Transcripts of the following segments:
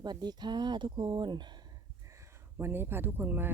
สวัสดีค่ะทุกคน วันนี้พาทุกคนมา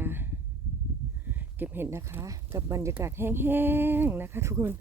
เก็บเห็ดนะคะ กับบรรยากาศแห้งๆนะคะ ทุกคน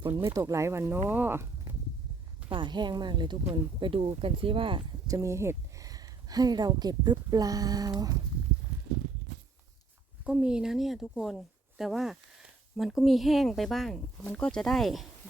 ฝนไม่ตกหลายวันเนาะป่าแห้งมากเลยทุกคนไปดูกันซิว่าจะมีเห็ดให้เราเก็บหรือเปล่า ก็มีนะเนี่ยทุกคนแต่ว่ามันก็มีแห้งไปบ้าง มันก็จะได้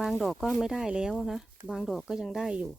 บางดอกก็ไม่ได้แล้วนะ บางดอกก็ยังได้อยู่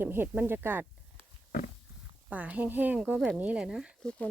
เก็บเห็ดบรรยากาศ ป่าแห้งๆก็แบบนี้แหละนะทุกคน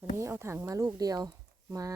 วันนี้เอาถังมาลูกเดียวมา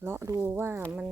เลาะดูว่ามัน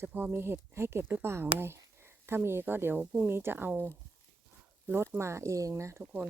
จะพอมีเห็ดให้เก็บหรือเปล่าไง ถ้ามีก็เดี๋ยวพรุ่งนี้จะเอารถมาเองนะทุกคน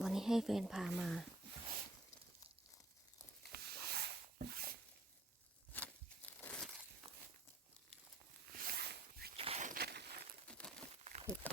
วันนี้ให้แฟนพามา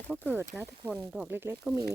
เขาก็เกิดนะทุกคนดอกเล็ก ๆ ก็มี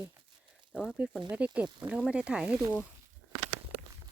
แต่ว่าพี่ฝนไม่ได้เก็บแล้วไม่ได้ถ่ายให้ดู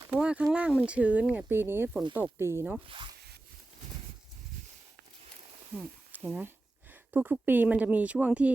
เพราะว่าข้างล่างมันชื้นไงปีนี้ฝนตกดีเนาะเห็นไหมทุกๆปีมันจะมีช่วงที่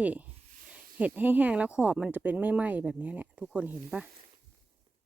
เห็ดแห้งๆแล้วขอบมันจะเป็นไม่ไหม้แบบนี้เนี่ยทุกคนเห็นปะ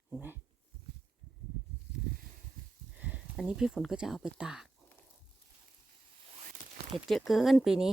เห็นไหมอันนี้พี่ฝนก็จะเอาไปตาก เห็ดเยอะเกินปีนี้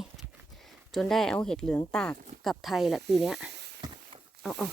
จนได้เอาเห็ดเหลืองตากกลับไทยแหละปีเนี้ยเอาเอา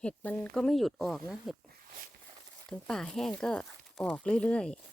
เห็ดมันก็ไม่หยุดออกนะเห็ด ถึงป่าแห้งก็ออกเรื่อยๆ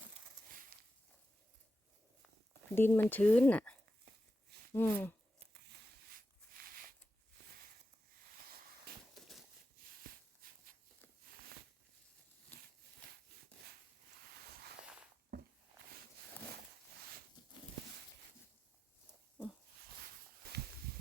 ดินมันชื้นน่ะ อืม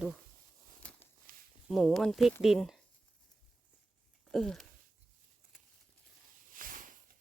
ดู หมูมันพลิกดิน เออ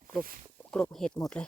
กลบกลบเห็ดหมดเลย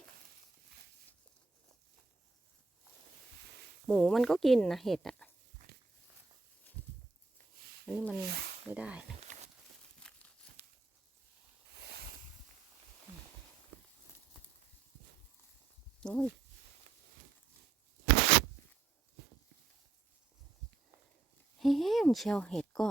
หมูมันก็กินนะเห็ดอะ อันนี้มันไม่ได้นะโอ้ยแห้งเชียวเห็ดก็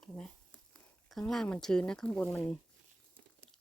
เห็นไหมข้างล่างมันชื้นนะข้างบนมัน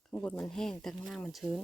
ข้างบนมันแห้งแต่ข้างล่างมันชื้น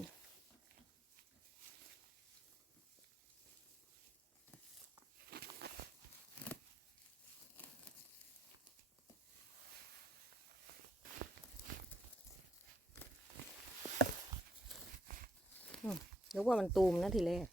อืมนึกว่ามันตูมนะทีแรก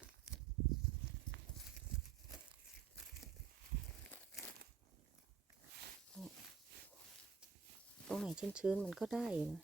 ต รงไหนชื้นๆมันก็ได้นะ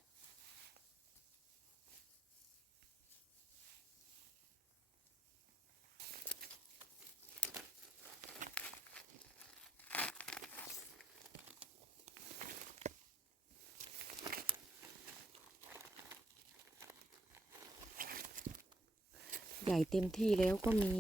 ใหญ่เต็มที่แล้วก็มี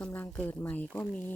กำลังเกิดใหม่ก็มี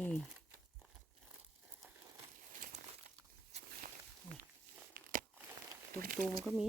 ตุมๆก็มี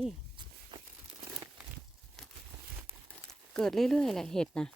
เกิดเรื่อยๆแหละเห็ดนะ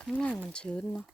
ข้างล่างมันชื้นเนาะ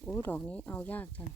โอ้ดอกนี้เอายากจัง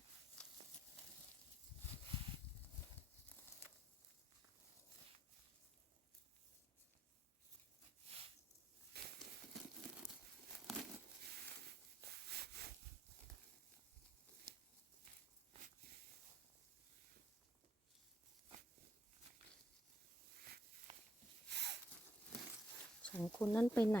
องคนนั้นไปไหน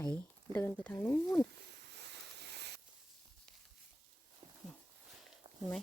เดินไปทางนู้น เห็นไหม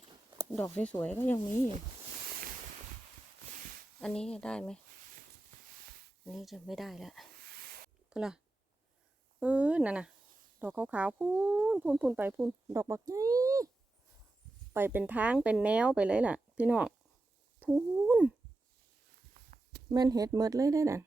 ดอกสวยๆก็ยังมีอยู่อันนี้ได้ไหม อันนี้จะไม่ได้แล้วก็ล่ะ เออ นั่นน่ะ ดอกขาวๆ พูนพูนพูนไปพูน ดอกบักใหญ่ไปเป็นทางเป็นแนวไปเลยล่ะ พี่น้อง พูนแม่นเห็ดเมิดเลยได้อน่ะ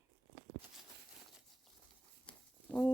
โอ้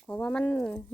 เพราะว่ามัน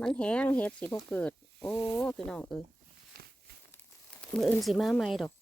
มันแห้งเห็ดสิพอเกิด โอ้พี่น้องเอ้ยมืออื่นสิมาใหม่ดอก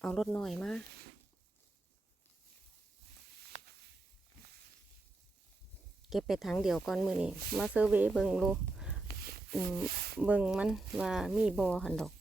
เอารถหน่อยมาเก็บไปถังเดียวก่อนมือนี้มาเซอร์เวยเบิงลูเบิงมันว่ามีบอหันดอก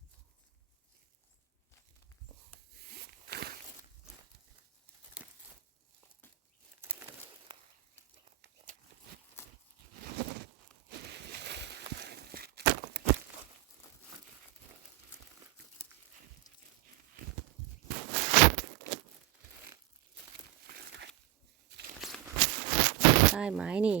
ใต้ไม้นี่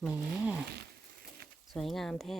แหมสวยงามแท้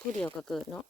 ผู้เดียวก็เกิดเนาะ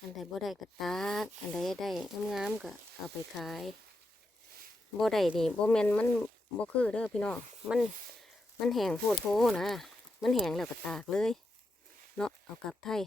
อันใดบ่ได้ก็ตากอันใดได้งามๆก็เอาไปขายบ่ได้นี่บ่แม่นมัน บ่คือเด้อพี่น้อง มันมันแห้งโพดโพนะ มันแห้งแล้วก็ตากเลย เนาะเอากลับไทย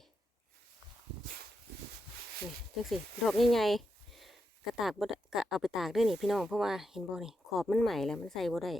นี่จังสิดอกใหญ่ๆกระตากบ่ได้ก็เอาไปตากด้วยนี่พี่น้องเพราะว่าเห็นบ่นี่ขอบมันใหม่แล้วมันใส่บ่ได้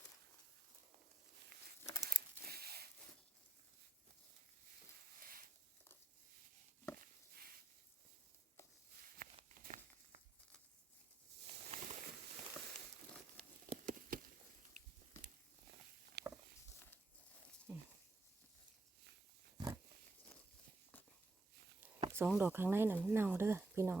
องดอกข้างในน่ะมันเน่าเด้อพี่น้อง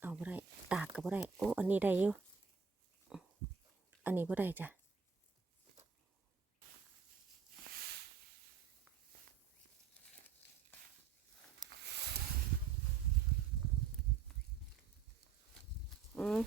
เอาบ่ได้ตากก็บ่ได้โอ้อันนี้ได้อยู่อันนี้บ่ได้จ้ะอืม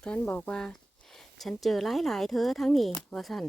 แฟนบอกว่า ฉันเจอหลายหลายๆเธอทั้งนี้ว่าสั่น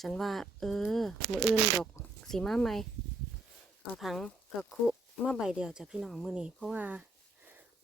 ฉันว่า เออ มืออื่นดอกสีมาใหม่ เอาถังกระคุมาใบเดียวจากพี่น้องมือนี้ เพราะว่า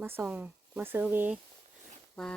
มาส่องมาเซอร์เวยว่า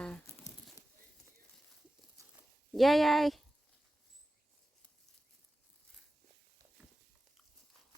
เย้ยาย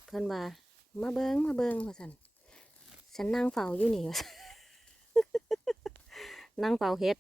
เพิ่นว่ามาเบิงมาเบิงว่าสันฉันนั่งเฝ้าอยู่นี่ว่าซั่นนั่งเฝ้าเฮ็ด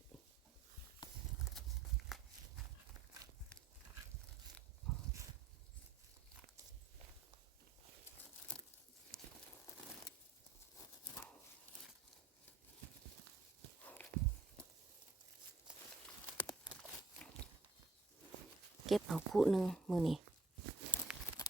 เก็บเอาคู่หนึ่งมือนี่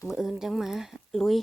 มืออื่นจังมาลุย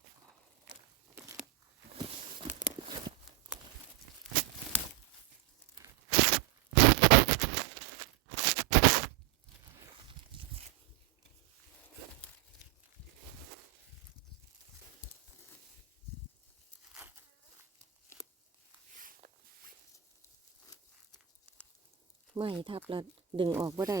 ไม่ทับแล้วดึงออกบ่ได้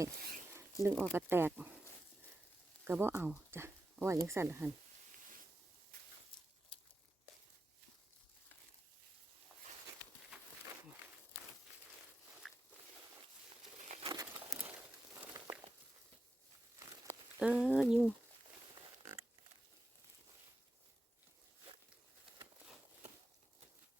ดึงออกก็แตกกระเบาเอาจ้ะเอาไว้ยังสั่นละหันเออยุง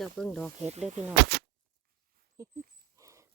จะเพิ่งดอกเห็ดเด้พี่น้อง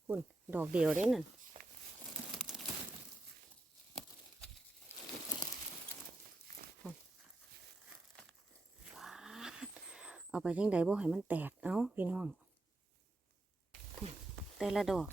คุณดอกเดียวได้นั่นเอาไปทิ้งไดบ่ให้มันแตก เอ้าพี่น้อง แต่ละดอก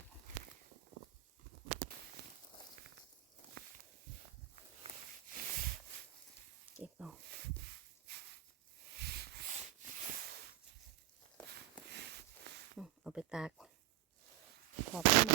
เก็บเอาอืมเอาไปตากขอบคุณ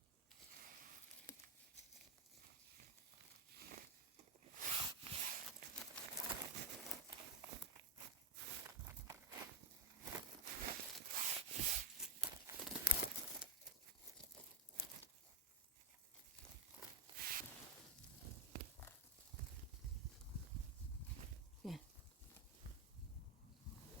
โอ้ย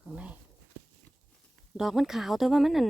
ข้างในดอกมันขาวแต่ว่ามันอัน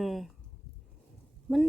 มัน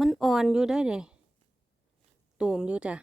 มันอ่อนอยู่ได้เลยตูมอยู่จ้ะ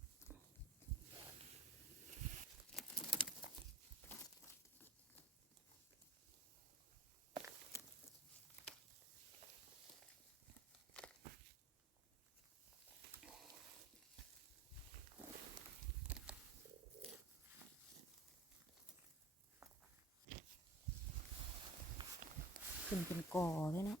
ขึ้นเป็นกอเลยเนาะ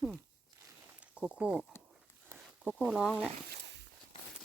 หึ โคโค่โคโค่ร้องแล้ว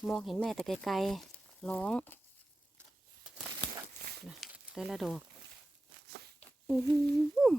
มองเห็นแม่แต่ไกลๆ ร้อง แต่ละดอก อือหือ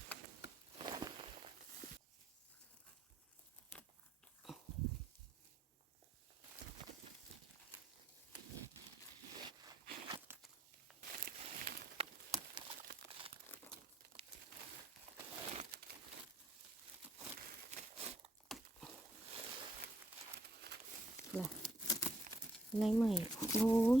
ในใหม่โอ้ย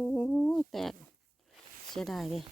อ้ยแตก เสียดายเลย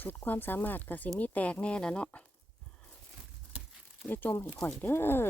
สุดความสามารถกับสิมีแตกแน่แล้วเนาะอย่าจมให้ข่อยเด้อ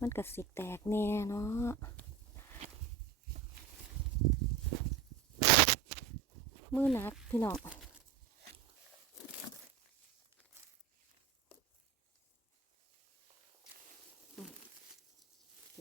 มันกับสิแตกแน่เนาะมือหนักพี่น้อง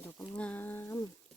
ดอกงามๆ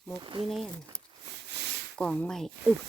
ห มกอยู่ในอันกล่องใหม่อึบ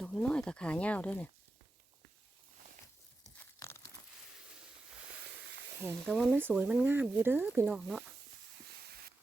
ดอกน้อยกับขาเงาวด้วยเนี่ยเห็นแต่ว่ามันสวยมันงามอยู่เด้อพี่น้องเนาะ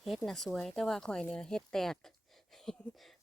เฮ็ดน่ะสวยแต่ว่าข่อยเนี่ยเฮ็ดแตก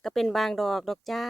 ก็เป็นบางดอกดอกจ้า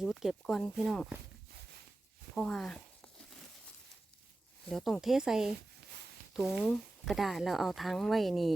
หยุดเก็บก่อนพี่น้อง เพราะว่า เดี๋ยวต้องเทใส่ถุงกระดาษแล้วเอาถังไว้นี่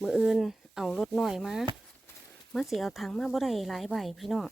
มืออื่นเอารถหน่อยมามาสิเอาถังมาบ่ได้หลายใบพี่น้อง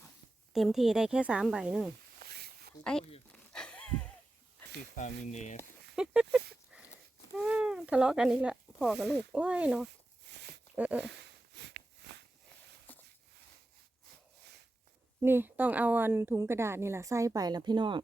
เต็มที่ได้แค่สามใบหนึ่งไอ้สีฟ้ามินเนสอ้าทะเลาะกันอีกแล้วพ่อกับลูกโอ้ยเนาะเออเออ นี่ต้องเอาอันถุงกระดาษนี่แหละใส่ไปแล้วพี่น้อง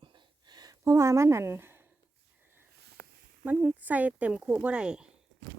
เพราะว่ามันนั่นมันใส่เต็มคุบ่ได้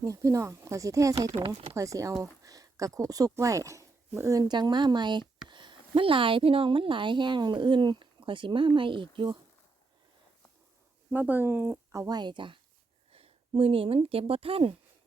นี่พี่น้องข่อยสิเทใส่ถุงข่อยสิเอากระคุซุกไว้มืออื่นจังมาใหม่มันหลายพี่น้องมันหลายแห้งมืออื่นข่อยสิมาใหม่อีกอยู่ มาเบิงเอาไว้จ้ะมือนี้มันเก็บบ่ทัน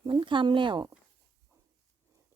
มันคำแล้ว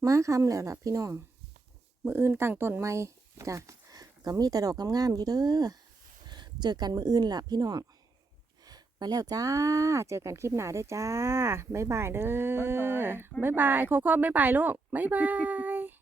มาคำแล้วล่ะพี่น้องมืออื่นตั้งต้นใหม่จ้ะ ก็มีแต่ดอกงามๆอยู่เด้อ เจอกันมืออื่นล่ะพี่น้อง ไปแล้วจ้า เจอกันคลิปหน้าเด้อจ้า บ๊ายบายเด้อ บ๊ายบายโคโค่บ๊ายบายลูก บ๊ายบาย